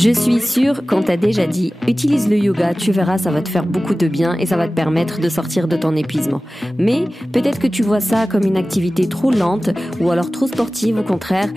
Je suis sûre qu'on t'a déjà dit, utilise le yoga, tu verras, ça va te faire beaucoup de bien et ça va te permettre de sortir de ton épuisement. Mais peut-être que tu vois ça comme une activité trop lente ou alors trop sportive au contraire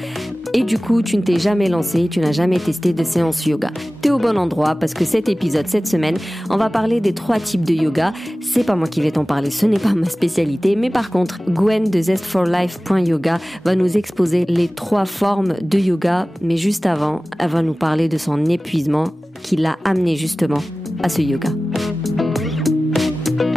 et du coup tu ne t'es jamais lancé, tu n'as jamais testé de séance yoga. T'es au bon endroit parce que cet épisode, cette semaine, on va parler des trois types de yoga. C'est pas moi qui vais t'en parler, ce n'est pas ma spécialité, mais par contre, Gwen de zestforlife.yoga va nous exposer les trois formes de yoga, mais juste avant, elle va nous parler de son épuisement qui l'a amené justement à ce yoga.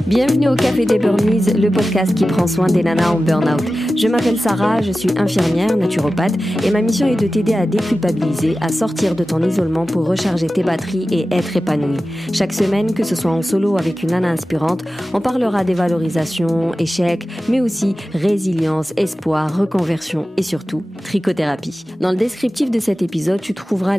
Bienvenue au Café des Burnies, le podcast qui prend soin des nanas en burn-out. Je m'appelle Sarah, je suis infirmière, naturopathe, et ma mission est de t'aider à déculpabiliser, à sortir de ton isolement pour recharger tes batteries et être épanouie. Chaque semaine, que ce soit en solo avec une nana inspirante, on parlera des valorisations, échecs, mais aussi résilience, espoir, reconversion et surtout trichothérapie. Dans le descriptif de cet épisode, tu trouveras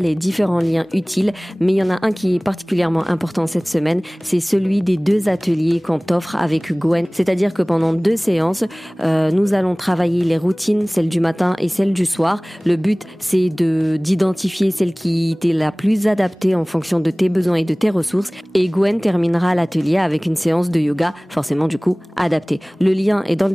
les différents liens utiles, mais il y en a un qui est particulièrement important cette semaine, c'est celui des deux ateliers qu'on t'offre avec Gwen. C'est-à-dire que pendant deux séances, euh, nous allons travailler les routines, celle du matin et celle du soir. Le but, c'est de d'identifier celle qui t'est la plus adaptée en fonction de tes besoins et de tes ressources. Et Gwen terminera l'atelier avec une séance de yoga, forcément du coup adaptée. Le lien est dans le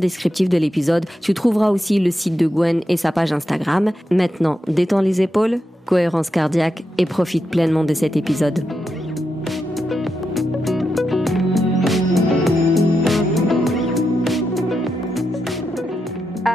descriptif de l'épisode. Tu trouveras aussi le site de Gwen et sa page Instagram. Maintenant, détends les épaules, cohérence cardiaque et profite pleinement de cet épisode.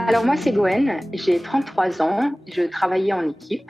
Alors moi c'est Gwen, j'ai 33 ans, je travaillais en équipe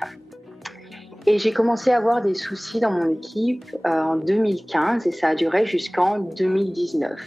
et j'ai commencé à avoir des soucis dans mon équipe euh, en 2015 et ça a duré jusqu'en 2019.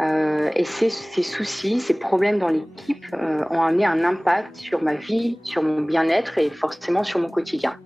Euh, et ces, soucis, ces problèmes dans l'équipe euh, ont amené un impact sur ma vie, sur mon bien-être et forcément sur mon quotidien.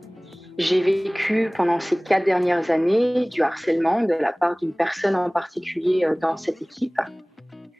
J'ai vécu pendant ces quatre dernières années du harcèlement de la part d'une personne en particulier dans cette équipe.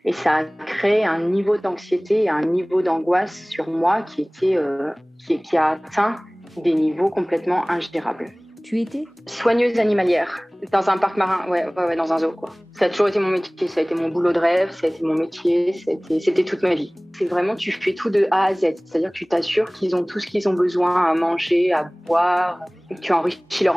Et ça a créé un niveau d'anxiété et un niveau d'angoisse sur moi qui, était, euh, qui, qui, a atteint des niveaux complètement ingérables. Tu étais? Soigneuse animalière, dans un parc marin, ouais, ouais, dans un zoo. Quoi. Ça a toujours été mon métier, ça a été mon boulot de rêve, ça a été mon métier, c'était toute ma vie. C'est vraiment, tu fais tout de A à Z, c'est-à-dire que tu t'assures qu'ils ont tout ce qu'ils ont besoin à manger, à boire. Tu enrichis leur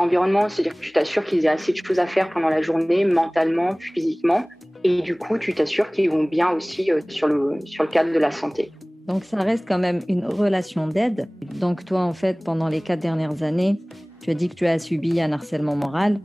environnement, c'est-à-dire que tu t'assures qu'ils aient assez de choses à faire pendant la journée, mentalement, physiquement. Et du coup, tu t'assures qu'ils vont bien aussi euh, sur, le, sur le cadre de la santé. Donc, ça reste quand même une relation d'aide. Donc, toi, en fait, pendant les quatre dernières années, tu as dit que tu as subi un harcèlement moral.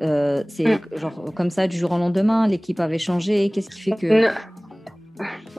Euh, c'est mm. genre comme ça du jour au lendemain, l'équipe avait changé. Qu'est-ce qui fait que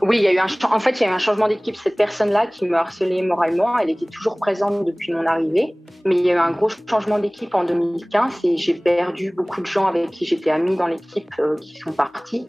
oui, il y a eu un, en fait, il y a eu un changement d'équipe. Cette personne-là qui me harcelait moralement, elle était toujours présente depuis mon arrivée. Mais il y a eu un gros changement d'équipe en 2015 et j'ai perdu beaucoup de gens avec qui j'étais amie dans l'équipe euh, qui sont partis.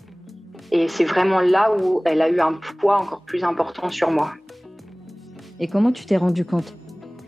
Et c'est vraiment là où elle a eu un poids encore plus important sur moi. Et comment tu t'es rendu compte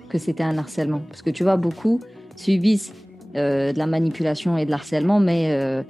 que c'était un harcèlement? Parce que tu vois, beaucoup subissent euh, de la manipulation et de l'harcèlement, mais euh,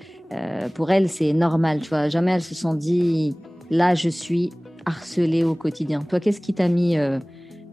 pour elle, c'est normal. Tu vois, jamais elles se sont dit là, je suis harcelée au quotidien. Toi, qu'est-ce qui t'a mis euh,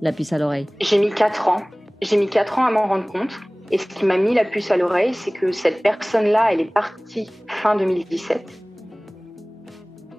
la puce à l'oreille? J'ai mis 4 ans. J'ai mis 4 ans à m'en rendre compte. Et ce qui m'a mis la puce à l'oreille, c'est que cette personne-là, elle est partie fin 2017.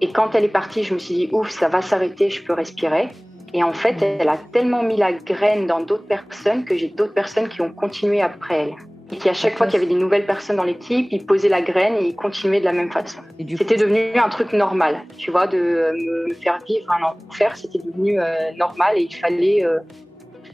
Et quand elle est partie, je me suis dit, ouf, ça va s'arrêter, je peux respirer. Et en fait, elle a tellement mis la graine dans d'autres personnes que j'ai d'autres personnes qui ont continué après elle et qui à chaque fois qu'il y avait des nouvelles personnes dans l'équipe, ils posaient la graine et ils continuaient de la même façon. C'était devenu un truc normal, tu vois, de me faire vivre un enfer, c'était devenu euh, normal et il fallait euh,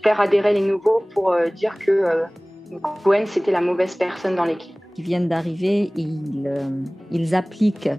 faire adhérer les nouveaux pour euh, dire que Gwen, c'était la mauvaise personne dans l'équipe. Ils viennent d'arriver, ils, ils appliquent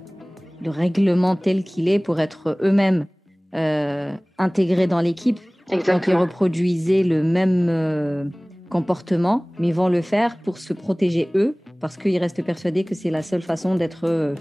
le règlement tel qu'il est pour être eux-mêmes intégrés dans l'équipe. Donc ils reproduisaient le même comportement, mais vont le faire pour se protéger eux, parce qu'ils restent persuadés que c'est la seule façon d'être euh,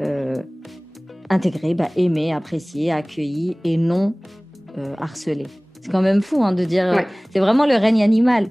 euh intégré, bah, aimé, apprécié, accueilli et non euh, harcelé. C'est quand même fou hein, de dire. C'est vraiment le règne animal.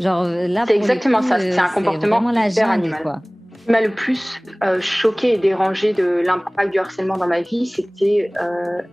Genre euh, là. C'est exactement ça. C'est un comportement animal. Quoi. Ce qui m'a le plus choqué et dérangé de l'impact du harcèlement dans ma vie, c'était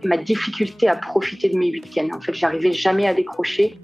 ma difficulté à profiter de mes week-ends. En fait, j'arrivais jamais à décrocher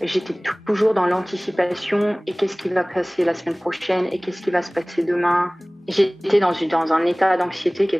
J'étais toujours dans l'anticipation et qu'est-ce qui va passer la semaine prochaine et qu'est-ce qui va se passer demain. J'étais dans, un état d'anxiété qui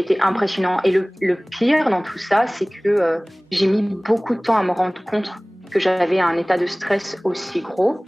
était, impressionnant. Et le, le pire dans tout ça, c'est que euh, j'ai mis beaucoup de temps à me rendre compte que j'avais un état de stress aussi gros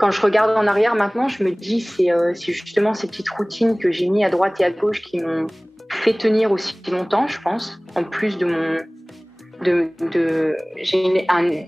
quand je regarde en arrière maintenant, je me dis c'est euh, justement ces petites routines que j'ai mis à droite et à gauche qui m'ont fait tenir aussi longtemps, je pense. En plus de mon de, de j'ai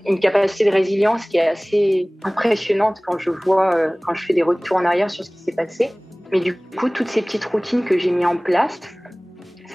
une, capacité de résilience qui est assez impressionnante quand je vois euh, quand je fais des retours en arrière sur ce qui s'est passé. Mais du coup, toutes ces petites routines que j'ai mis en place,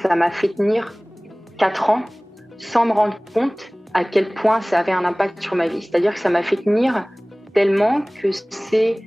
ça m'a fait tenir quatre ans sans me rendre compte à quel point ça avait un impact sur ma vie. C'est-à-dire que ça m'a fait tenir tellement que c'est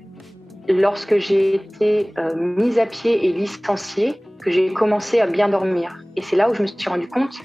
lorsque j'ai été euh, mise à pied et licenciée que j'ai commencé à bien dormir. Et c'est là où je me suis rendu compte,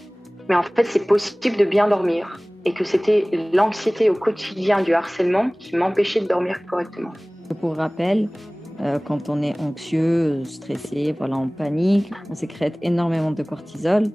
mais en fait c'est possible de bien dormir et que c'était l'anxiété au quotidien du harcèlement qui m'empêchait de dormir correctement. Pour rappel, euh, quand on est anxieux, stressé, voilà, en panique, on sécrète énormément de cortisol.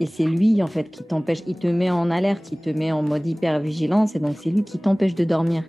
Et c'est lui, en fait, qui t'empêche, il te met en alerte, il te met en mode hyper-vigilance, et donc c'est lui qui t'empêche de dormir.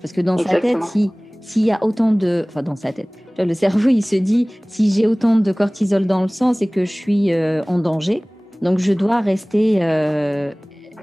Parce que dans sa tête, si s'il y a autant de... Enfin, dans sa tête, le cerveau, il se dit, si j'ai autant de cortisol dans le sang, c'est que je suis euh, en danger. Donc, je dois rester euh,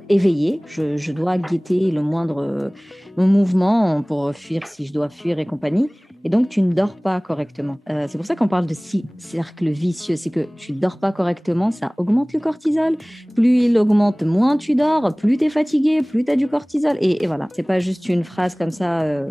éveillé, je, dois guetter le moindre mouvement pour fuir si je dois fuir et compagnie. Et donc, tu ne dors pas correctement. Euh, c'est pour ça qu'on parle de cercle vicieux. C'est que tu ne dors pas correctement, ça augmente le cortisol. Plus il augmente, moins tu dors, plus tu es fatigué, plus tu as du cortisol. Et, et voilà, c'est pas juste une phrase comme ça, euh,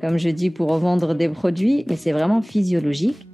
comme je dis, pour vendre des produits, mais c'est vraiment physiologique.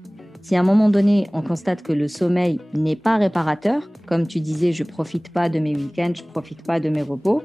Si à un moment donné, on constate que le sommeil n'est pas réparateur, comme tu disais, je profite pas de mes week-ends, je profite pas de mes repos,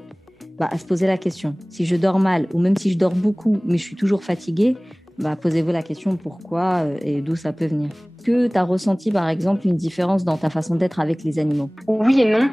bah, à se poser la question. Si je dors mal, ou même si je dors beaucoup, mais je suis toujours fatigué, bah, posez-vous la question pourquoi euh, et d'où ça peut venir. Est-ce que tu as ressenti par exemple une différence dans ta façon d'être avec les animaux? Oui et non.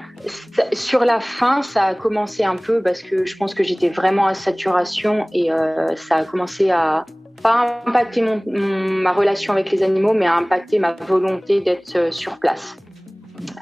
Sur la fin, ça a commencé un peu parce que je pense que j'étais vraiment à saturation et euh, ça a commencé à pas impacter ma relation avec les animaux, mais à impacter ma volonté d'être euh, sur place.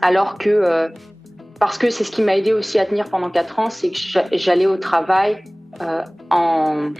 Alors que, parce que c'est ce qui m'a aidé aussi à tenir pendant quatre ans, c'est que j'allais au travail en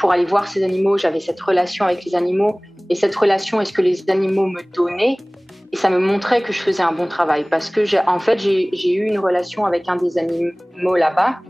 pour aller voir ces animaux, j'avais cette relation avec les animaux. Et cette relation, est-ce que les animaux me donnaient? Et ça me montrait que je faisais un bon travail. Parce que, en fait, j'ai eu une relation avec un des animaux là-bas.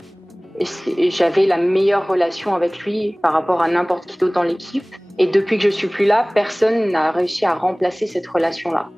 J'avais la meilleure relation avec lui par rapport à n'importe qui d'autre dans l'équipe. Et depuis que je suis plus là, personne n'a réussi à remplacer cette relation-là.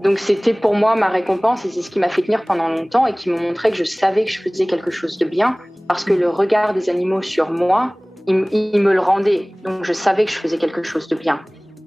Donc c'était pour moi ma récompense et c'est ce qui m'a fait tenir pendant longtemps et qui me montrait que je savais que je faisais quelque chose de bien parce que le regard des animaux sur moi il, me le rendait. Donc je savais que je faisais quelque chose de bien.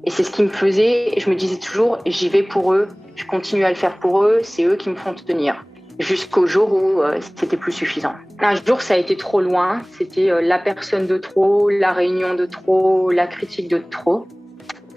Et c'est ce qui me faisait, je me disais toujours, j'y vais pour eux, je continue à le faire pour eux, c'est eux qui me font tenir. Jusqu'au jour où euh, c'était plus suffisant. Un jour, ça a été trop loin. C'était euh, la personne de trop, la réunion de trop, la critique de trop.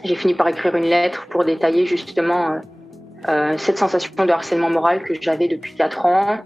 J'ai fini par écrire une lettre pour détailler justement euh, cette sensation de harcèlement moral que j'avais depuis quatre ans,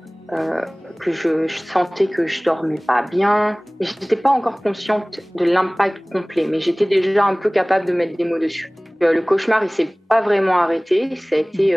que je, sentais que je dormais pas bien. Je n'étais pas encore consciente de l'impact complet, mais j'étais déjà un peu capable de mettre des mots dessus. Le cauchemar, il s'est pas vraiment arrêté. Ça a été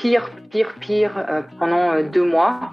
pire, pire, pire euh, pendant deux mois,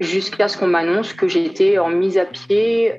jusqu'à ce qu'on m'annonce que j'étais en mise à pied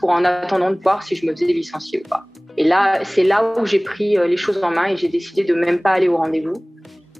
pour en attendant de voir si je me faisais licencier ou pas. Et là, c'est là où j'ai pris les choses en main et j'ai décidé de même pas aller au rendez-vous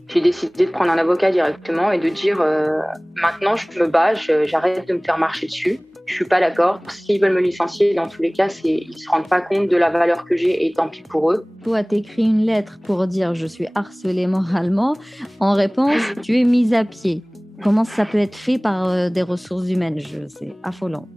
j'ai décidé de prendre un avocat directement et de dire euh, maintenant je me bats, j'arrête de me faire marcher dessus. Je suis pas d'accord. S'ils veulent me licencier, dans tous les cas, ils se rendent pas compte de la valeur que j'ai et tant pis pour eux. Toi, t'écris une lettre pour dire je suis harcelée moralement. En réponse, tu es mise à pied. Comment ça peut être fait par euh, des ressources humaines? C'est affolant.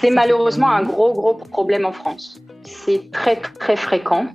C'est malheureusement un gros, gros problème en France. C'est très, très fréquent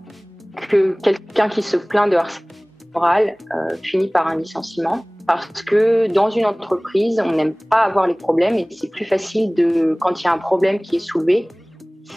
que quelqu'un qui se plaint de harcèlement moral euh, par un licenciement parce que dans une entreprise, on n'aime pas avoir les problèmes et c'est plus facile de, quand il y a un problème qui est soulevé,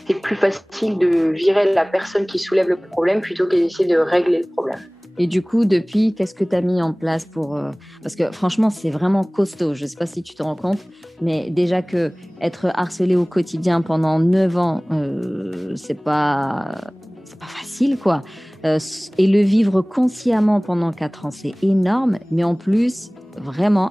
c'est plus facile de virer la personne qui soulève le problème plutôt que d'essayer de régler le problème. Et du coup, depuis, qu'est-ce que tu as mis en place pour... Euh, parce que franchement, c'est vraiment costaud. Je ne sais pas si tu te rends compte, mais déjà que être harcelé au quotidien pendant 9 ans, euh, c'est pas... C'est pas facile, quoi. Euh, et le vivre consciemment pendant quatre ans, c'est énorme. Mais en plus, vraiment,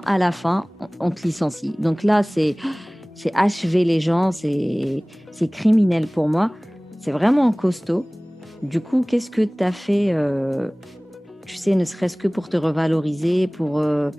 à la fin, on, te licencie. Donc là, c'est c'est achever les gens, c'est criminel pour moi. C'est vraiment costaud. Du coup, qu'est-ce que tu as fait, euh, tu sais, ne serait-ce que pour te revaloriser, pour, euh,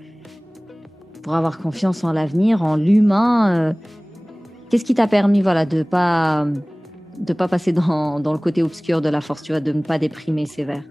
pour avoir confiance en l'avenir, en l'humain Qu'est-ce qui t'a permis voilà, de ne pas de pas passer dans, dans, le côté obscur de la force, tu vois, de ne pas déprimer sévère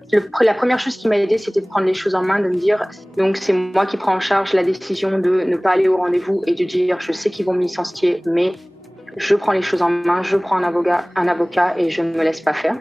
La première chose qui m'a aidé, c'était de prendre les choses en main, de me dire, donc c'est moi qui prends en charge la décision de ne pas aller au rendez-vous et de dire, je sais qu'ils vont me licencier, mais je prends les choses en main, je prends un avocat, un avocat et je ne me laisse pas faire.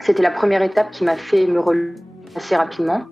C'était la première étape qui m'a fait me relever assez rapidement.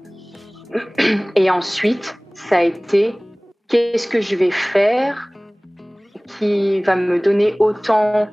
Et ensuite, ça a été qu'est-ce que je vais faire qui va me donner autant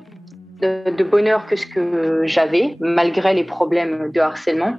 de, bonheur que ce que j'avais, malgré les problèmes de harcèlement.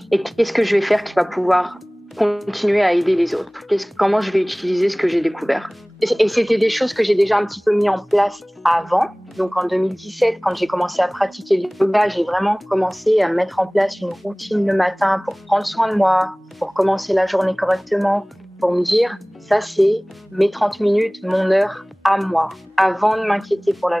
Et qu'est-ce que je vais faire qui va pouvoir continuer à aider les autres? Comment je vais utiliser ce que j'ai découvert? Et c'était des choses que j'ai déjà un petit peu mis en place avant. Donc en 2017, quand j'ai commencé à pratiquer le yoga, j'ai vraiment commencé à mettre en place une routine le matin pour prendre soin de moi, pour commencer la journée correctement, pour me dire, ça c'est mes 30 minutes, mon heure à moi, avant de m'inquiéter pour la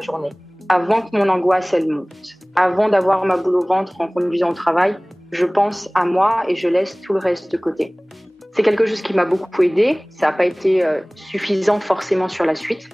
journée avant que mon angoisse elle monte, avant d'avoir ma boule au ventre en conduisant au travail, je pense à moi et je laisse tout le reste de côté. C'est quelque chose qui m'a beaucoup aidé. Ça n'a pas été euh, suffisant forcément sur la suite.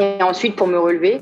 Et ensuite, pour me relever,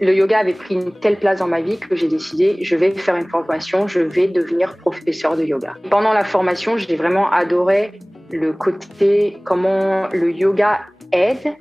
le yoga avait pris une telle place dans ma vie que j'ai décidé, je vais faire une formation, je vais devenir professeur de yoga. Pendant la formation, j'ai vraiment adoré le côté comment le yoga aide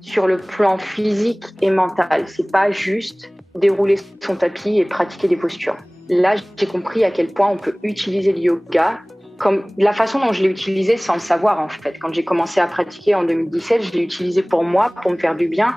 sur le plan physique et mental. C'est pas juste dérouler son tapis et pratiquer des postures. Là, j'ai compris à quel point on peut utiliser le yoga comme la façon dont je l'ai utilisé sans le savoir en fait. Quand j'ai commencé à pratiquer en 2017, je l'ai utilisé pour moi, pour me faire du bien,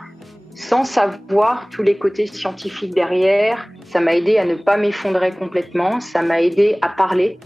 sans savoir tous les côtés scientifiques derrière. Ça m'a aidé à ne pas m'effondrer complètement, ça m'a aidé à parler.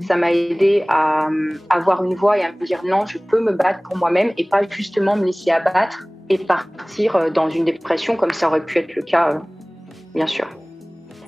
Ça m'a aidé à, avoir une voix et à me dire non, je peux me battre pour moi-même et pas justement me laisser abattre et partir euh, dans une dépression comme ça aurait pu être le cas, euh, bien sûr.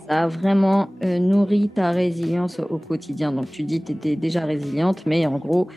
Ça a vraiment euh, nourri ta résilience au quotidien. Donc tu dis que tu étais déjà résiliente, mais en gros,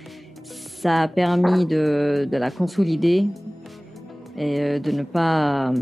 ça a permis de, de la consolider et de ne pas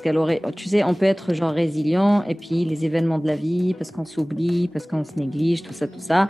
parce qu'elle aurait, tu sais, on peut être genre résilient et puis les événements de la vie, parce qu'on s'oublie, parce qu'on se néglige, tout ça, tout ça,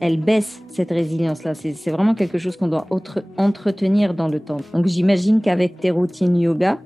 elle baisse cette résilience-là. C'est vraiment quelque chose qu'on doit entretenir dans le temps. Donc j'imagine qu'avec tes routines yoga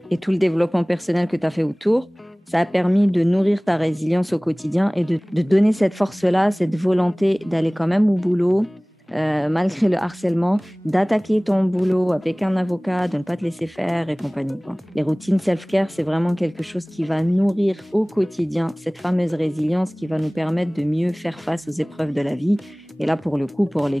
et tout le développement personnel que tu as fait autour, ça a permis de nourrir ta résilience au quotidien et de, de donner cette force-là, cette volonté d'aller quand même au boulot, euh, malgré le harcèlement, d'attaquer ton boulot avec un avocat, de ne pas te laisser faire et compagnie. Les routines self-care, c'est vraiment quelque chose qui va nourrir au quotidien cette fameuse résilience qui va nous permettre de mieux faire face aux épreuves de la vie. Et là, pour le coup, pour les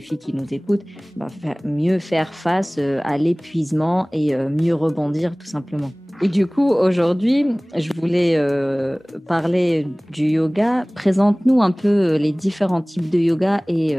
filles qui nous écoutent, bah, mieux faire face euh, à l'épuisement et euh, mieux rebondir tout simplement. Et du coup, aujourd'hui, je voulais parler du yoga. Présente-nous un peu les différents types de yoga et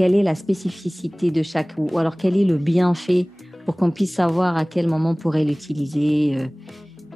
quelle est la spécificité de chaque ou alors quel est le bienfait pour qu'on puisse savoir à quel moment on pourrait l'utiliser, euh,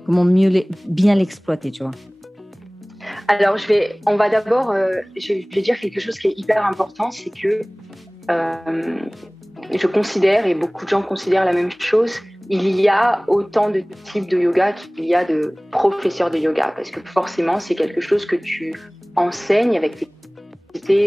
comment mieux bien l'exploiter, tu vois. Alors, je vais, on va d'abord, euh, vais dire quelque chose qui est hyper important, c'est que euh, je considère, et beaucoup de gens considèrent la même chose, il y a autant de types de yoga qu'il y a de professeurs de yoga, parce que forcément, c'est quelque chose que tu enseignes avec tes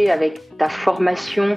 avec ta formation.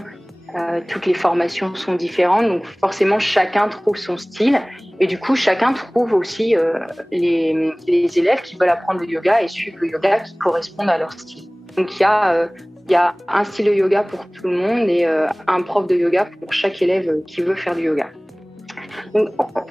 Euh, toutes les formations sont différentes, donc forcément chacun trouve son style et du coup chacun trouve aussi euh, les, élèves qui veulent apprendre le yoga et suivre le yoga qui correspondent à leur style. Donc il y a euh, il y a un style de yoga pour tout le monde et un prof de yoga pour chaque élève qui veut faire du yoga.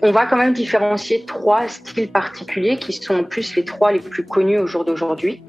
On va quand même différencier trois styles particuliers qui sont en plus les trois les plus connus au jour d'aujourd'hui.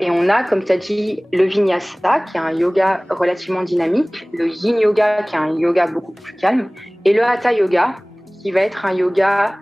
Et on a, comme tu as dit, le vinyasa, qui est un yoga relativement dynamique, le yin yoga, qui est un yoga beaucoup plus calme, et le hatha yoga, qui va être un yoga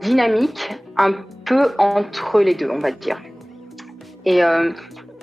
dynamique, un peu entre les deux, on va dire. Et euh,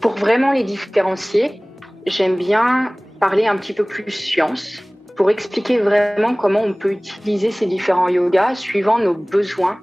pour vraiment les différencier, j'aime bien parler un petit peu plus science pour expliquer vraiment comment on peut utiliser ces différents yogas suivant nos besoins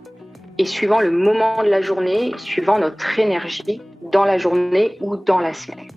et suivant le moment de la journée, suivant notre énergie dans la journée ou dans la semaine.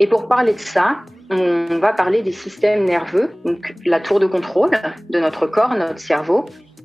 Et pour parler de ça, on va parler des systèmes nerveux, donc la tour de contrôle de notre corps, notre cerveau.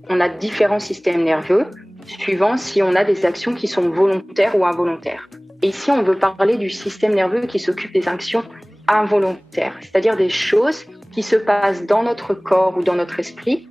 On a différents systèmes nerveux suivant si on a des actions qui sont volontaires ou involontaires. Et ici, on veut parler du système nerveux qui s'occupe des actions involontaires, c'est-à-dire des choses qui se passent dans notre corps ou dans notre esprit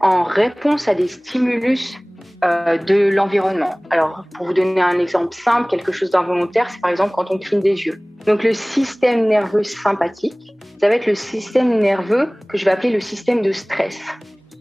en réponse à des stimulus euh, de l'environnement. Alors, pour vous donner un exemple simple, quelque chose d'involontaire, c'est par exemple quand on cligne des yeux. Donc, le système nerveux sympathique, ça va être le système nerveux que je vais appeler le système de stress.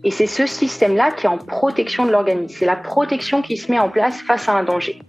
Et c'est ce système-là qui est en protection de l'organisme. C'est la protection qui se met en place face à un danger.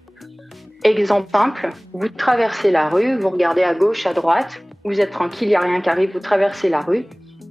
Exemple simple, vous traversez la rue, vous regardez à gauche, à droite, vous êtes tranquille, il n'y a rien qui arrive, vous traversez la rue,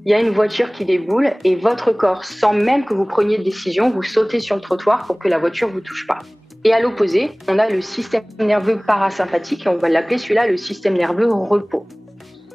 il y a une voiture qui déboule et votre corps, sans même que vous preniez de décision, vous sautez sur le trottoir pour que la voiture ne vous touche pas. Et à l'opposé, on a le système nerveux parasympathique et on va l'appeler celui-là le système nerveux repos.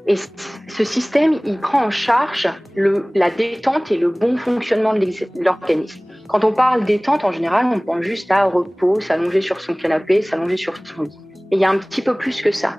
Et ce système, il prend en charge la détente et le bon fonctionnement de l'organisme. Quand on parle détente, en général, on pense juste à repos, s'allonger sur son canapé, s'allonger sur son lit. Il y a un petit peu plus que ça.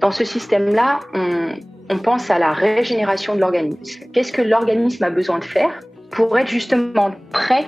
Dans ce système-là, on, on pense à la régénération de l'organisme. Qu'est-ce que l'organisme a besoin de faire pour être justement prêt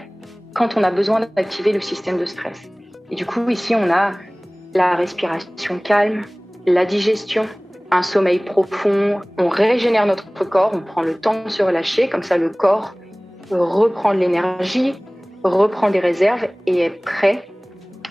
quand on a besoin d'activer le système de stress? Et du coup, ici, on a la respiration calme, la digestion, un sommeil profond, on régénère notre corps, on prend le temps de se relâcher, comme ça le corps reprend de l'énergie, reprend des réserves et est prêt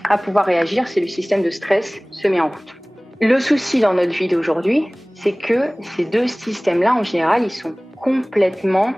à pouvoir réagir si le système de stress se met en route. Le souci dans notre vie d'aujourd'hui, c'est que ces deux systèmes-là, en général, ils sont complètement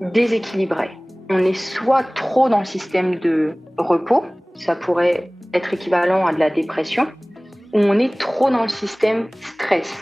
déséquilibrés. On est soit trop dans le système de repos, ça pourrait être équivalent à de la dépression, ou on est trop dans le système stress,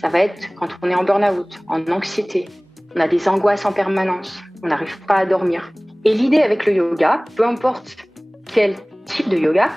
ça va être quand on est en burn-out, en anxiété, on a des angoisses en permanence, on n'arrive pas à dormir. Et l'idée avec le yoga, peu importe quel type de yoga,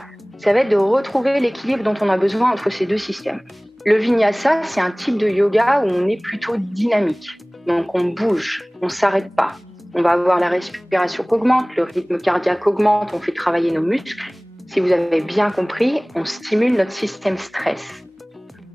ça va être de retrouver l'équilibre dont on a besoin entre ces deux systèmes. Le vinyasa, c'est un type de yoga où on est plutôt dynamique. Donc on bouge, on s'arrête pas. On va avoir la respiration qui augmente, le rythme cardiaque augmente, on fait travailler nos muscles. Si vous avez bien compris, on stimule notre système stress.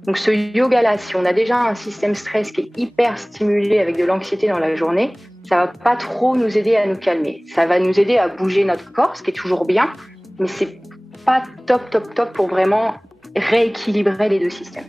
Donc ce yoga-là, si on a déjà un système stress qui est hyper stimulé avec de l'anxiété dans la journée, ça va pas trop nous aider à nous calmer. Ça va nous aider à bouger notre corps, ce qui est toujours bien, mais c'est pas top, top, top pour vraiment rééquilibrer les deux systèmes.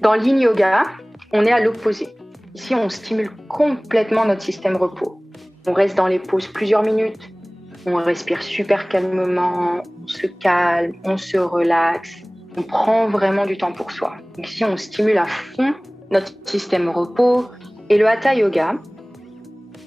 Dans l'in yoga, on est à l'opposé. Ici, on stimule complètement notre système repos. On reste dans les pauses plusieurs minutes, on respire super calmement, on se calme, on se relaxe, on prend vraiment du temps pour soi. ici, on stimule à fond notre système repos. Et le hatha yoga,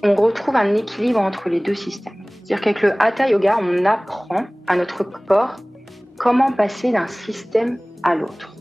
on retrouve un équilibre entre les deux systèmes. C'est-à-dire qu'avec le hatha yoga, on apprend à notre corps comment passer d'un système à l'autre.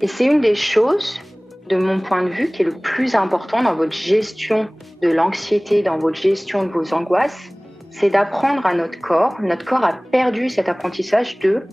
Et c'est une des choses, de mon point de vue, qui est le plus important dans votre gestion de l'anxiété, dans votre gestion de vos angoisses, c'est d'apprendre à notre corps. Notre corps a perdu cet apprentissage de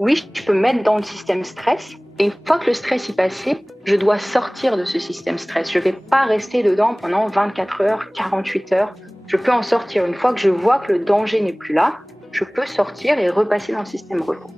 oui, je peux mettre dans le système stress. Et une fois que le stress est passé, je dois sortir de ce système stress. Je ne vais pas rester dedans pendant 24 heures, 48 heures. Je peux en sortir. Une fois que je vois que le danger n'est plus là, je peux sortir et repasser dans le système repos.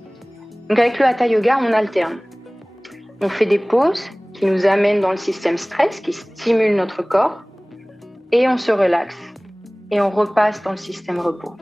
Donc avec le Hatha Yoga, on alterne. On fait des pauses qui nous amènent dans le système stress, qui stimulent notre corps, et on se relaxe. Et on repasse dans le système repos.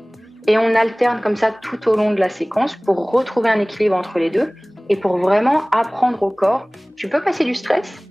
Et on alterne comme ça tout au long de la séquence pour retrouver un équilibre entre les deux et pour vraiment apprendre au corps, tu peux passer du stress,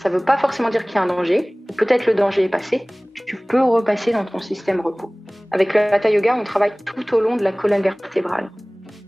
ça ne veut pas forcément dire qu'il y a un danger, peut-être le danger est passé, tu peux repasser dans ton système repos. Avec le Hatha Yoga, on travaille tout au long de la colonne vertébrale.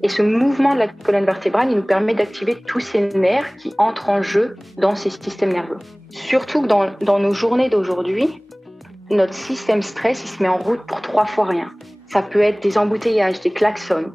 Et ce mouvement de la colonne vertébrale, il nous permet d'activer tous ces nerfs qui entrent en jeu dans ces systèmes nerveux. Surtout que dans, dans nos journées d'aujourd'hui, notre système stress, il se met en route pour trois fois rien. Ça peut être des embouteillages, des klaxons.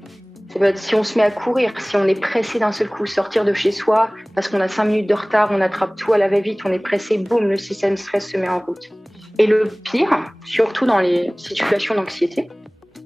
Peut être si on se met à courir, si on est pressé d'un seul coup, sortir de chez soi parce qu'on a cinq minutes de retard, on attrape tout à la va-vite, on est pressé, boum, le système stress se met en route. Et le pire, surtout dans les situations d'anxiété,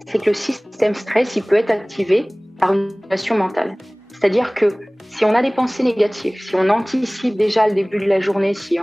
c'est que le système stress, il peut être activé par une situation mentale. C'est-à-dire que si on a des pensées négatives, si on anticipe déjà le début de la journée, si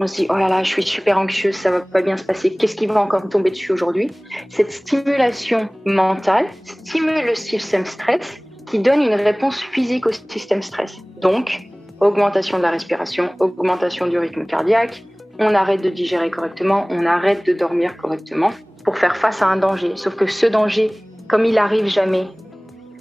on se dit oh là là, je suis super anxieuse, ça va pas bien se passer, qu'est-ce qui va encore tomber dessus aujourd'hui? Cette stimulation mentale stimule le système stress qui donne une réponse physique au système stress. Donc, augmentation de la respiration, augmentation du rythme cardiaque, on arrête de digérer correctement, on arrête de dormir correctement pour faire face à un danger. Sauf que ce danger, comme il arrive jamais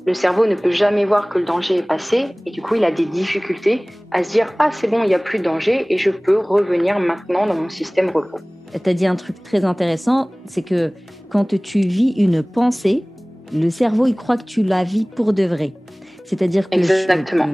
le cerveau ne peut jamais voir que le danger est passé et du coup il a des difficultés à se dire ah c'est bon il n'y a plus de danger et je peux revenir maintenant dans mon système repos. Tu as dit un truc très intéressant, c'est que quand tu vis une pensée, Le cerveau, il croit que tu la vis pour de vrai. C'est-à-dire que, Exactement.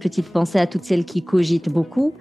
petite pensée à toutes celles qui cogitent beaucoup,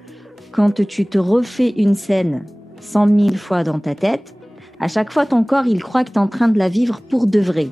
quand tu te refais une scène cent mille fois dans ta tête, à chaque fois ton corps, il croit que tu es en train de la vivre pour de vrai.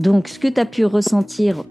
Donc, ce que tu as pu ressentir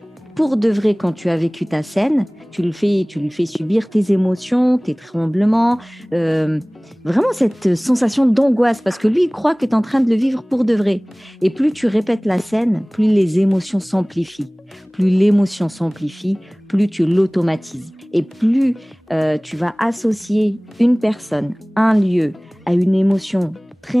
pour de vrai quand tu as vécu ta scène, tu le fais, tu lui fais subir tes émotions, tes tremblements, euh, vraiment cette sensation d'angoisse, parce que lui, il croit que tu es en train de le vivre pour de vrai. Et plus tu répètes la scène, plus les émotions s'amplifient. Plus l'émotion s'amplifie, plus tu l'automatises. Et plus euh, tu vas associer une personne, un lieu, à une émotion très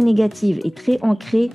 négative et très ancrée,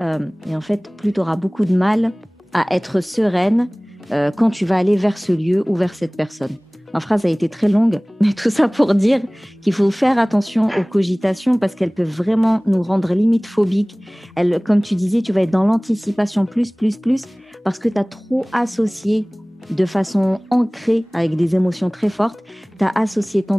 euh, et en fait, plus tu auras beaucoup de mal à être sereine euh, quand tu vas aller vers ce lieu ou vers cette personne. Ma phrase a été très longue, mais tout ça pour dire qu'il faut faire attention aux cogitations parce qu'elles peuvent vraiment nous rendre limite phobiques. Elles, comme tu disais, tu vas être dans l'anticipation plus, plus, plus parce que tu as trop associé de façon ancrée avec des émotions très fortes, tu as associé ton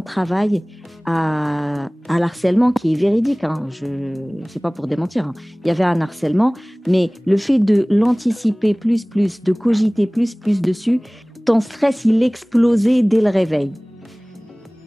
travail à, à l'harcèlement qui est véridique. Hein. Je sais pas pour démentir. Hein. Il y avait un harcèlement, mais le fait de l'anticiper plus, plus, de cogiter plus, plus dessus, ton stress il explosait dès le réveil.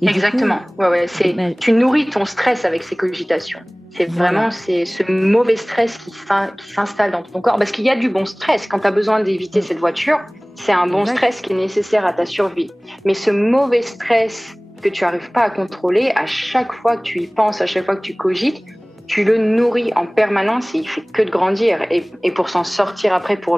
Exactement. ouais, ouais, c'est, tu nourris ton stress avec ces cogitations. C'est vraiment c'est ce mauvais stress qui s'installe dans ton corps. Parce qu'il y a du bon stress. Quand tu as besoin d'éviter mm. cette voiture, c'est un bon stress qui est nécessaire à ta survie. Mais ce mauvais stress que tu n'arrives pas à contrôler, à chaque fois que tu y penses, à chaque fois que tu cogites, tu le nourris en permanence et il fait que de grandir. Et, et pour s'en sortir après, pour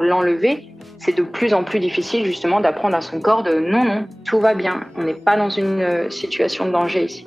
l'enlever, c'est de plus en plus difficile justement d'apprendre à son corps de non, non, tout va bien. On n'est pas dans une euh, situation de danger ici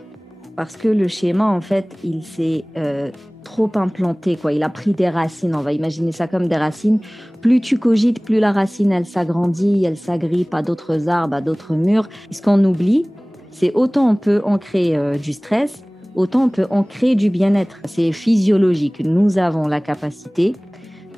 parce que le schéma, en fait, il s'est euh, trop implanté, quoi. Il a pris des racines, on va imaginer ça comme des racines. Plus tu cogites, plus la racine, elle s'agrandit, elle s'agrippe à d'autres arbres, à d'autres murs. ce qu'on oublie, c'est autant on peut ancrer euh, du stress, autant on peut ancrer du bien-être. C'est physiologique. Nous avons la capacité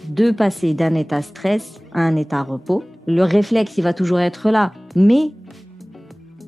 de passer d'un état stress à un état repos. Le réflexe, il va toujours être là, mais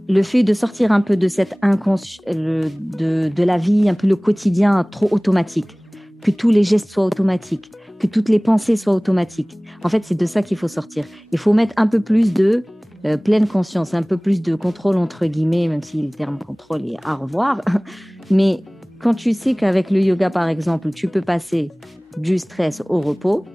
le fait de sortir un peu de cette de, de la vie, un peu le quotidien trop automatique, que tous les gestes soient automatiques, que toutes les pensées soient automatiques. En fait, c'est de ça qu'il faut sortir. Il faut mettre un peu plus de euh, pleine conscience, un peu plus de contrôle entre guillemets, même si le terme contrôle est à revoir. Mais quand tu sais qu'avec le yoga, par exemple, tu peux passer du stress au repos,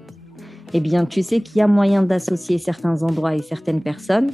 eh bien, tu sais qu'il y a moyen d'associer certains endroits et certaines personnes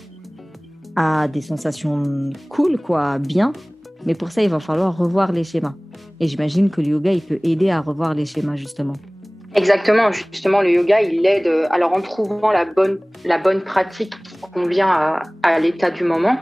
à des sensations cool, quoi, bien. Mais pour ça, il va falloir revoir les schémas. Et j'imagine que le yoga, il peut aider à revoir les schémas, justement. Exactement, justement, le yoga, il aide, alors en trouvant la bonne, la bonne pratique qui convient à l'état du moment,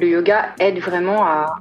le yoga aide vraiment à,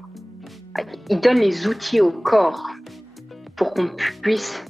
Il donne les outils au corps pour qu'on puisse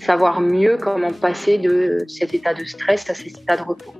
savoir mieux comment passer de cet état de stress à cet état de repos.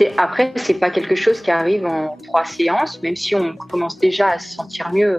C'est après, c'est pas quelque chose qui arrive en trois séances, même si on commence déjà à se sentir mieux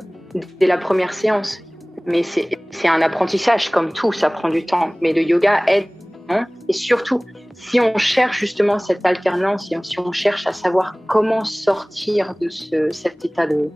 dès la première séance. Mais c'est un apprentissage comme tout, ça prend du temps. Mais le yoga aide, hein, et surtout si on cherche justement cette alternance, si on cherche à savoir comment sortir de ce, cet état de,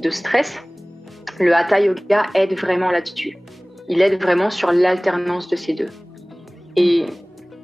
de stress, le hatha yoga aide vraiment là-dessus. Il aide vraiment sur l'alternance de ces deux. Et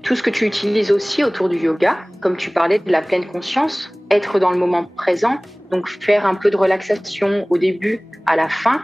tout ce que tu utilises aussi autour du yoga, comme tu parlais de la pleine conscience, être dans le moment présent, donc faire un peu de relaxation au début, à la fin,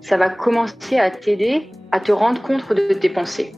ça va commencer à t'aider à te rendre compte de tes pensées.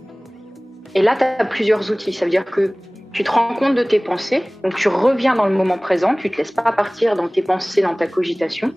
Et là, tu as plusieurs outils. Ça veut dire que tu te rends compte de tes pensées, donc tu reviens dans le moment présent, tu te laisses pas partir dans tes pensées, dans ta cogitation.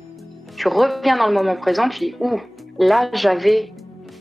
Tu reviens dans le moment présent, tu dis, ouh, là, j'avais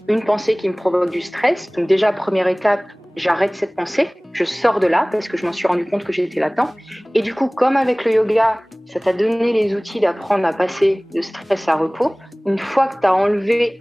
une pensée qui me provoque du stress. Donc déjà, première étape, j'arrête cette pensée, je sors de là parce que je m'en suis rendu compte que j'étais là-dedans. Et du coup, comme avec le yoga, ça t'a donné les outils d'apprendre à passer de stress à repos, une fois que tu as enlevé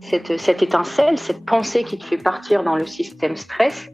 cette, cette étincelle, cette pensée qui te fait partir dans le système stress,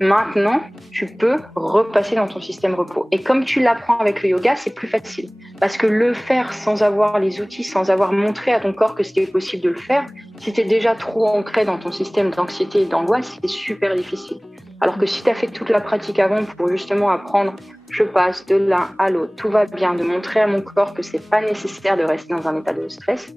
Maintenant, tu peux repasser dans ton système repos. Et comme tu l'apprends avec le yoga, c'est plus facile. Parce que le faire sans avoir les outils, sans avoir montré à ton corps que c'était possible de le faire, si tu es déjà trop ancré dans ton système d'anxiété et d'angoisse, c'est super difficile. Alors que si tu as fait toute la pratique avant pour justement apprendre, je passe de l'un à l'autre, tout va bien, de montrer à mon corps que c'est pas nécessaire de rester dans un état de stress,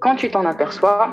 quand tu t'en aperçois,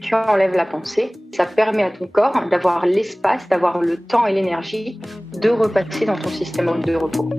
tu enlèves la pensée, ça permet à ton corps d'avoir l'espace, d'avoir le temps et l'énergie de repasser dans ton système de repos.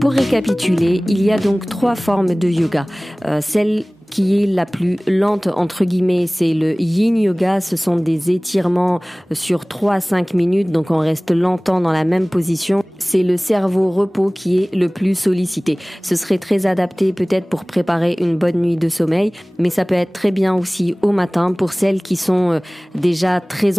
Pour récapituler, il y a donc trois formes de yoga. Euh, celle qui est la plus lente entre guillemets, c'est le yin yoga. Ce sont des étirements sur 3 à 5 minutes, donc on reste longtemps dans la même position c'est le cerveau repos qui est le plus sollicité. Ce serait très adapté peut-être pour préparer une bonne nuit de sommeil, mais ça peut être très bien aussi au matin pour celles qui sont euh, déjà très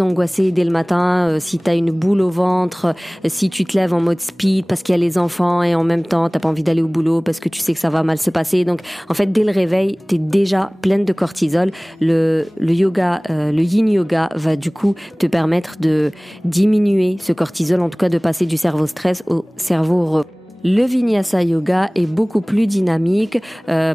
angoissées dès le matin, euh, si tu as une boule au ventre, euh, si tu te lèves en mode speed parce qu'il y a les enfants et en même temps t'as pas envie d'aller au boulot parce que tu sais que ça va mal se passer. Donc en fait dès le réveil, tu es déjà pleine de cortisol. Le, le yoga, le yin yoga va du coup te permettre de diminuer ce cortisol, en tout cas de passer du cerveau stress au cerveau le vinyasa yoga est beaucoup plus dynamique euh,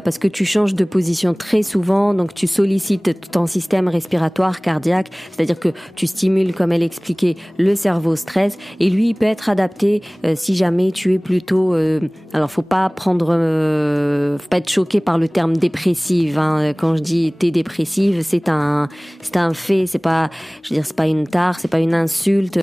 parce que tu changes de position très souvent, donc tu sollicites ton système respiratoire cardiaque, c'est-à-dire que tu stimules, comme elle expliquait, le cerveau stress et lui il peut être adapté euh, si jamais tu es plutôt. Euh, alors faut pas prendre, faut pas être choqué par le terme dépressive. Hein. Quand je dis t'es dépressive, c'est un, c'est un fait, c'est pas, je veux dire, c'est pas une tare, c'est pas une insulte.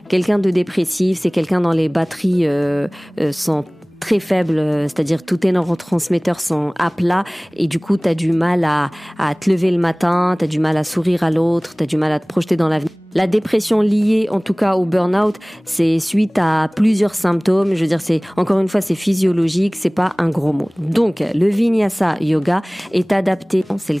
Quelqu'un de dépressif, c'est quelqu'un dont les batteries euh, euh, sont très faibles, euh, c'est-à-dire tous tes neurotransmetteurs sont à plat et du coup tu du mal à, à te lever le matin, tu du mal à sourire à l'autre, tu du mal à te projeter dans l'avenir. La dépression liée, en tout cas au burn-out, c'est suite à plusieurs symptômes. Je veux dire, c'est encore une fois, c'est physiologique, c'est pas un gros mot. Donc, le Vinyasa Yoga est adapté pour celles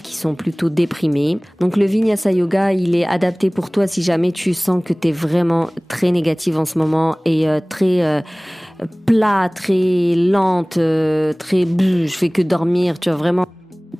qui sont plutôt déprimées. Donc, le Vinyasa Yoga, il est adapté pour toi si jamais tu sens que tu es vraiment très négative en ce moment et euh, très euh, plat, très lente, euh, très je fais que dormir, tu vois vraiment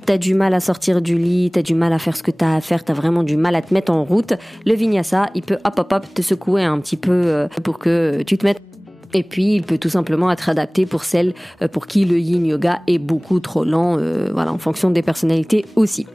t'as du mal à sortir du lit, t'as du mal à faire ce que t'as à faire, t'as vraiment du mal à te mettre en route, le vinyasa, il peut hop hop hop te secouer un petit peu euh, pour que tu te mettes et puis, il peut tout simplement être adapté pour celles euh, pour qui le yin yoga est beaucoup trop lent, euh, voilà, en fonction des personnalités aussi.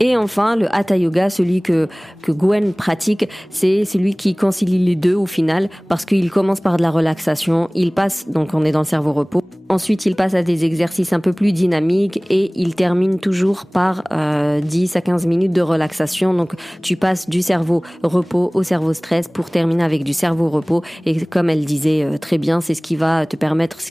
Et enfin, le hatha yoga, celui que, que Gwen pratique, c'est celui qui concilie les deux au final, parce qu'il commence par de la relaxation, il passe, donc on est dans le cerveau repos, ensuite il passe à des exercices un peu plus dynamiques et il termine toujours par euh, 10 à 15 minutes de relaxation. Donc tu passes du cerveau repos au cerveau stress pour terminer avec du cerveau repos. Et comme elle disait euh, très bien, c'est ce qui va te permettre, ce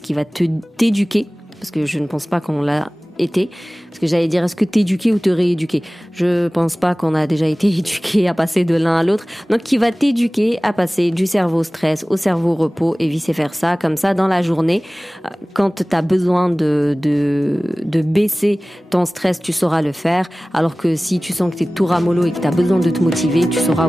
qui va te t'éduquer parce que je ne pense pas qu'on l'a été. Parce que j'allais dire, est-ce que t'éduquer ou te rééduquer? Je pense pas qu'on a déjà été éduqué à passer de l'un à l'autre. Donc, qui va t'éduquer à passer du cerveau stress au cerveau repos et vice versa. Comme ça, dans la journée, euh, quand tu as besoin de, de, de baisser ton stress, tu sauras le faire. Alors que si tu sens que tu es tout ramolo et que tu as besoin de te motiver, tu sauras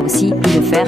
aussi le faire.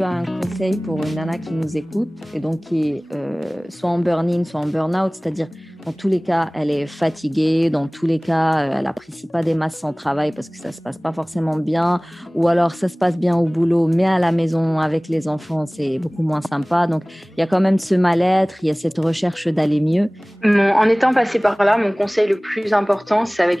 Tu as un pour une nana qui nous écoute et donc qui est euh, soit en burn-in, soit en burn-out, c'est-à-dire dans tous les cas, elle est fatiguée, dans tous les cas, euh, elle apprécie pas des masses sans travail parce que ça se passe pas forcément bien, ou alors ça se passe bien au boulot, mais à la maison avec les enfants, c'est beaucoup moins sympa. Donc il y a quand même ce mal-être, il y a cette recherche d'aller mieux. en étant passé par là, mon conseil le plus important, ça va être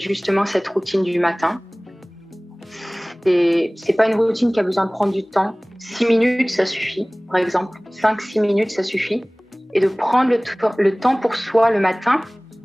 justement cette routine du matin. C'est pas une routine qui a besoin de prendre du temps. 6 minutes, ça suffit, par exemple. 5-6 minutes, ça suffit. Et de prendre le, le temps pour soi le matin,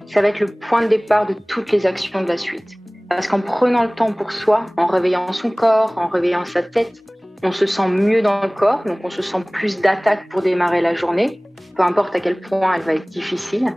ça va être le point de départ de toutes les actions de la suite. Parce qu'en prenant le temps pour soi, en réveillant son corps, en réveillant sa tête, on se sent mieux dans le corps, donc on se sent plus d'attaque pour démarrer la journée, peu importe à quel point elle va être difficile.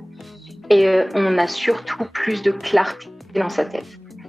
Et euh, on a surtout plus de clarté dans sa tête.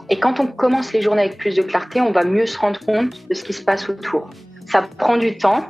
Et quand on commence les journées avec plus de clarté, on va mieux se rendre compte de ce qui se passe autour. Ça prend du temps,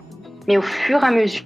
mais au fur et à mesure,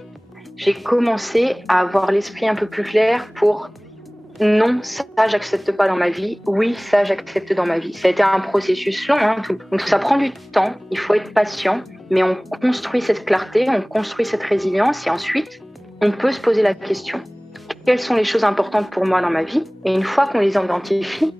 j'ai commencé à avoir l'esprit un peu plus clair pour non, ça j'accepte pas dans ma vie, oui, ça j'accepte dans ma vie. Ça a été un processus long, hein, donc ça prend du temps, il faut être patient, mais on construit cette clarté, on construit cette résilience et ensuite on peut se poser la question. Quelles sont les choses importantes pour moi dans ma vie? Et une fois qu'on les identifie,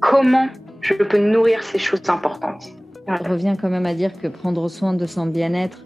comment je peux nourrir ces choses importantes. Je reviens quand même à dire que prendre soin de son bien-être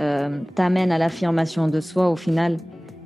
euh, t'amène à l'affirmation de soi au final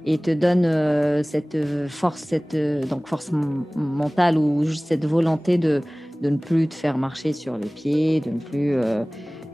et te donne euh, cette force, cette donc force mentale ou juste cette volonté de, de ne plus te faire marcher sur les pieds, de ne plus euh,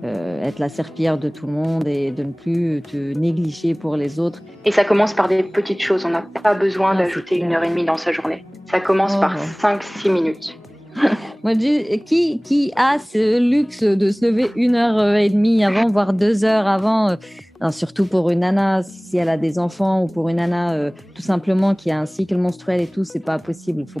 euh, être la serpillère de tout le monde et de ne plus te négliger pour les autres. Et ça commence par des petites choses. On n'a pas besoin d'ajouter une heure et demie dans sa journée. Ça commence par 5-6 minutes. Moi, qui, qui a ce luxe de se lever une heure et demie avant, voire deux heures avant euh, surtout pour une nana, si elle a des enfants ou pour une nana euh, tout simplement qui a un cycle menstruel et tout, c'est pas possible. Il faut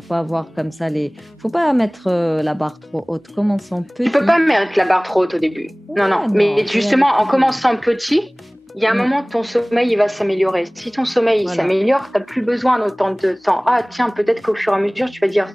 pas avoir comme ça les. faut pas mettre euh, la barre trop haute. Commençons petit. Tu peux pas mettre la barre trop haute au début. non, non. Mais justement, en commençant petit, il y a un mm. moment, ton sommeil il va s'améliorer. Si ton sommeil s'améliore, tu n'as plus besoin d'autant de temps. Ah, tiens, peut-être qu'au fur et à mesure, tu vas dire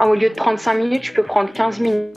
ah, au lieu de prendre 5 minutes, je peux prendre 15 minutes.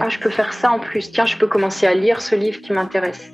Ah, je peux faire ça en plus. Tiens, je peux commencer à lire ce livre qui m'intéresse.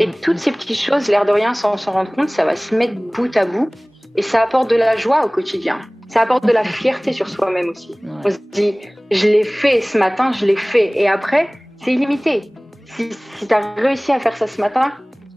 Et toutes ces petites choses, l'air de rien, sans s'en rendre compte, ça va se mettre bout à bout et ça apporte de la joie au quotidien. Ça apporte de la fierté sur soi-même aussi. On se dit, je l'ai fait ce matin, je l'ai fait. Et après, c'est illimité. Si, si tu as réussi à faire ça ce matin,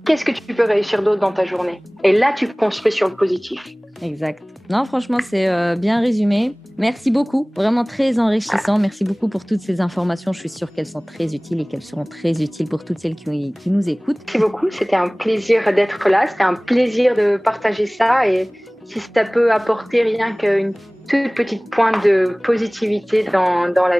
qu'est-ce que tu peux réussir d'autre dans ta journée? Et là, tu construis sur le positif. Exact. Non, franchement, c'est euh, bien résumé. Merci beaucoup, vraiment très enrichissant. Merci beaucoup pour toutes ces informations. Je suis sûre qu'elles sont très utiles et qu'elles seront très utiles pour toutes celles qui, nous écoutent. Merci beaucoup, c'était un plaisir d'être là, c'était un plaisir de partager ça et si ça peut apporter rien qu'une toute petite pointe de positivité dans, dans la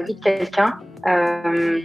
vie de quelqu'un, euh,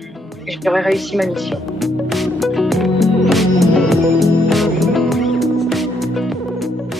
j'aurais réussi ma mission.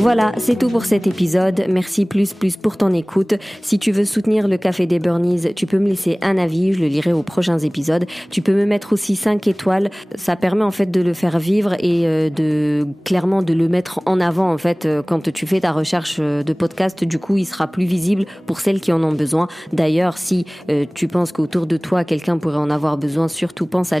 Voilà, c'est tout pour cet épisode. Merci plus plus pour ton écoute. Si tu veux soutenir le Café des Burnies, tu peux me laisser un avis, je le lirai aux prochains épisodes. Tu peux me mettre aussi 5 étoiles. Ça permet en fait de le faire vivre et euh, de clairement de le mettre en avant en fait euh, quand tu fais ta recherche euh, de podcast. Du coup, il sera plus visible pour celles qui en ont besoin. D'ailleurs, si tu penses qu'autour de toi quelqu'un pourrait en avoir besoin, surtout pense à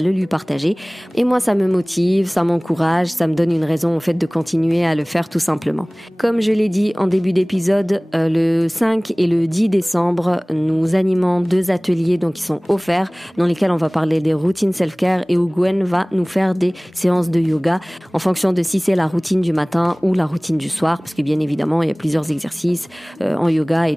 le lui partager. Et moi, ça me motive, ça m'encourage, ça me donne une raison en fait de continuer à le faire tout simplement. Comme je l'ai dit en début d'épisode, euh, le 5 et le 10 décembre, nous animons deux ateliers donc qui sont offerts dans lesquels on va parler des routines self-care et où Gwen va nous faire des séances de yoga en fonction de si c'est la routine du matin ou la routine du soir parce que bien évidemment, il y a plusieurs exercices euh, en yoga et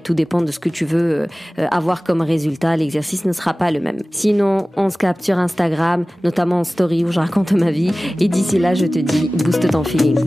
tout dépend de ce que tu veux euh, avoir comme résultat. L'exercice ne sera pas le même. Sinon, on se capture Instagram, notamment en story où je raconte ma vie et d'ici là, je te dis booste ton feeling.